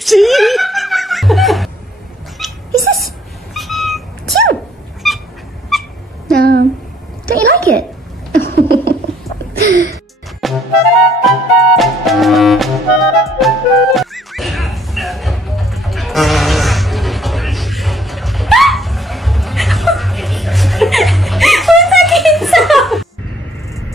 Is this you? Um, don't you like it?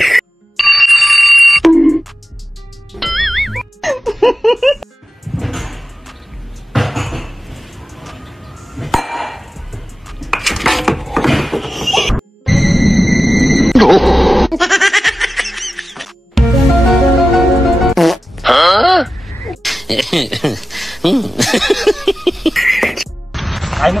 Ano? Ano?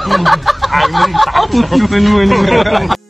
Ano? Ano? Ano? Ano? Ano?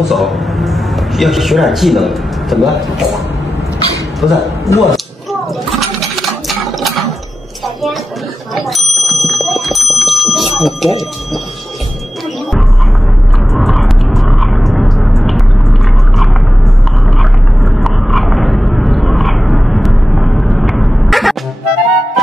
我走，要学点技能，怎么？不是我。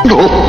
我